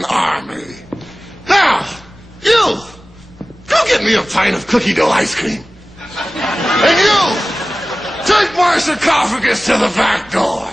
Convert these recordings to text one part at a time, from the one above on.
my minion army. Now, you, go get me a pint of cookie dough ice cream. And you, take my sarcophagus to the back door.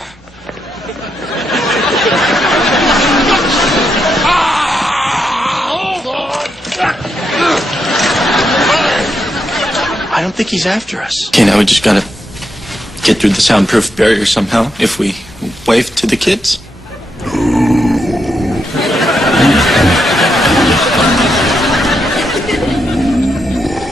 Hold on. I don't think he's after us. Okay, now we just gotta get through the soundproof barrier somehow if we wave to the kids.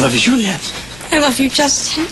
I love you, Juliet. I love you, Justin.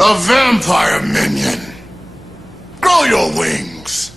A vampire minion. Grow your wings.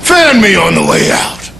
Fan me on the way out.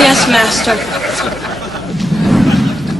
Yes, Master.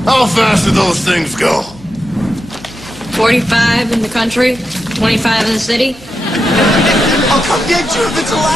How fast do those things go? 45 in the country, 25 in the city. I'll come get you if it's the last.